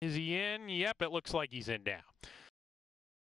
Is he in? Yep, it looks like he's in now.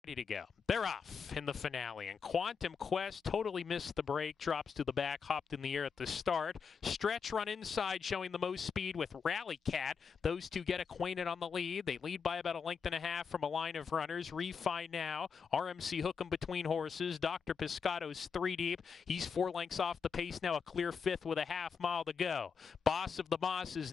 Ready to go. They're off in the finale, and Quantum Quest totally missed the break, drops to the back, hopped in the air at the start. Stretch run inside, showing the most speed with Rally Cat. Those two get acquainted on the lead. They lead by about a length and a half from a line of runners. Refi now. RMC Hookem between horses. Dr. Piscato's three deep. He's four lengths off the pace now, a clear fifth with a half mile to go. Boss of the Boss is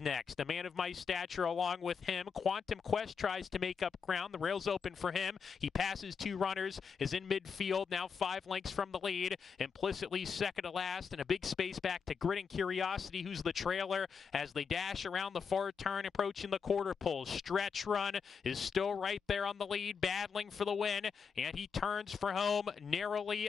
next. A man of my stature along with him. Quantum Quest tries to make up ground. The rail's open for him. He passes two runners is in midfield, now five lengths from the lead, implicitly second to last, and a big space back to Gritting Curiosity, who's the trailer, as they dash around the far turn, approaching the quarter pole. Stretch run is still right there on the lead, battling for the win, and he turns for home, narrowly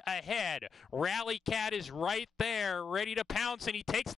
ahead. Rally Cat is right there, ready to pounce, and he takes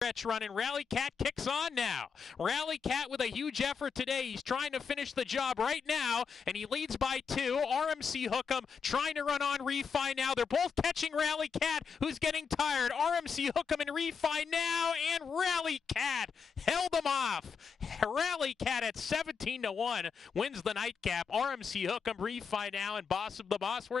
stretch run, and Rally Cat kicks on now. Rally Cat with a huge effort today. He's trying to finish the job right now, and he leads by two. RMC Hookem trying to run on Refi now. They're both catching Rally Cat, who's getting tired. RMC Hookem and Refi now, and Rally Cat held them off. Rally Cat at 17 to 1 wins the nightcap. RMC Hookem, Refi now, and Boss of the Boss. We're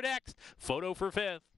next. Photo for fifth.